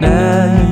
night.